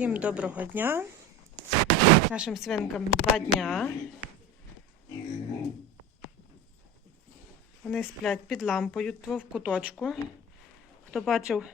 Всім доброго дня. Нашим свинкам два дня. Вони сплять під лампою в куточку. Хто бачив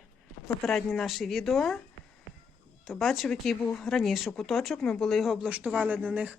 попереднє наше відео, то бачив, який був раніше куточок. Ми були його облаштували до них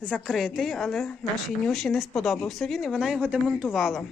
закритий, але нашій нюші не сподобався він, і вона його демонтувала.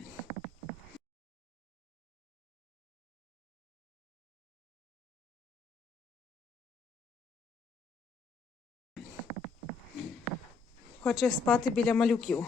Хоче спати біля малюків.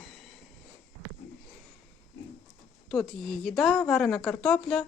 Тут її їда, варена картопля,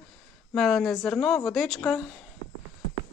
мелене зерно, водичка.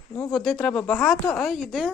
Ну, води треба багато, а їди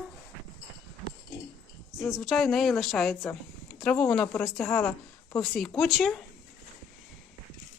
зазвичай в неї лишається. Траву вона порозтягала по всій кучі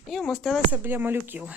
і вмостилася біля малюків.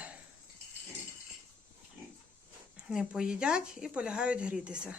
Не поїдять і полягають грітися.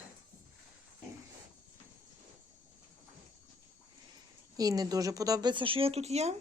Їй не дуже подобається, що я тут є.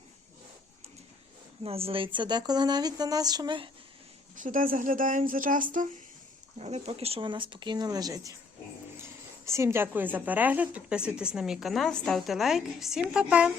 Вона злиться деколи навіть на нас, що ми сюди заглядаємо зачасто. Але поки що вона спокійно лежить. Всім дякую за перегляд. Підписуйтесь на мій канал, ставте лайк. Всім па-па!